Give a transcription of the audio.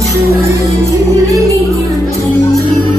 春雨去，你问春